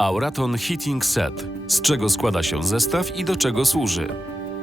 Auraton Heating Set. Z czego składa się zestaw i do czego służy?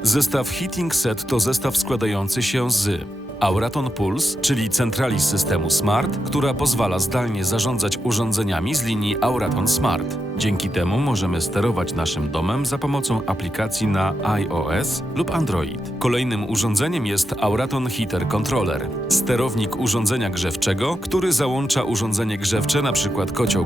Zestaw Heating Set to zestaw składający się z Auraton Pulse, czyli centrali systemu Smart, która pozwala zdalnie zarządzać urządzeniami z linii Auraton Smart. Dzięki temu możemy sterować naszym domem za pomocą aplikacji na iOS lub Android. Kolejnym urządzeniem jest Auraton Heater Controller, sterownik urządzenia grzewczego, który załącza urządzenie grzewcze np. kocioł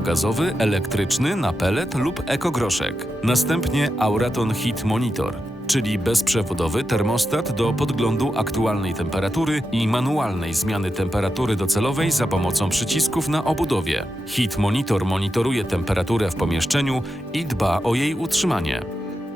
gazowy, elektryczny na pelet lub ekogroszek. Następnie Auraton Heat Monitor, czyli bezprzewodowy termostat do podglądu aktualnej temperatury i manualnej zmiany temperatury docelowej za pomocą przycisków na obudowie. Heat Monitor monitoruje temperaturę w pomieszczeniu i dba o jej utrzymanie.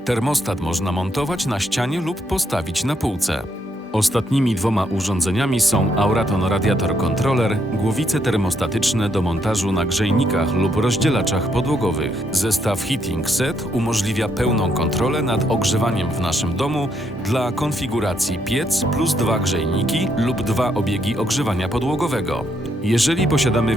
Termostat można montować na ścianie lub postawić na półce. Ostatnimi dwoma urządzeniami są Auraton Radiator Controller, głowice termostatyczne do montażu na grzejnikach lub rozdzielaczach podłogowych. Zestaw Heating Set umożliwia pełną kontrolę nad ogrzewaniem w naszym domu dla konfiguracji piec plus dwa grzejniki lub dwa obiegi ogrzewania podłogowego. Jeżeli posiadamy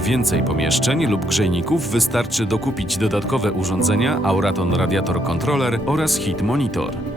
więcej pomieszczeń lub grzejników, wystarczy dokupić dodatkowe urządzenia Auraton Radiator Controller oraz Heat Monitor.